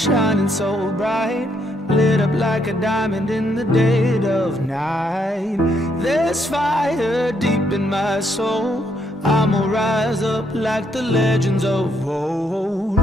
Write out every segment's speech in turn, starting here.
shining so bright Lit up like a diamond in the dead of night There's fire deep in my soul I'ma rise up like the legends of old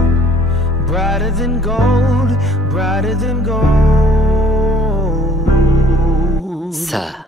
Brighter than gold, brighter than gold さあ、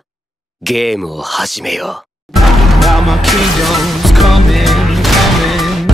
ゲームを始めよ Now my kingdom's coming, coming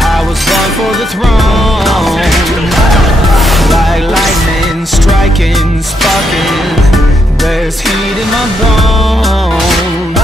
I was born for the throne Striking, sparking. There's heat in my bones.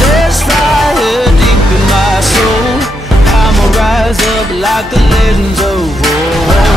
There's fire deep in my soul. I'ma rise up like the legends of old.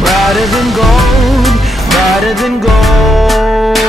Brighter than gold, brighter than gold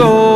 go.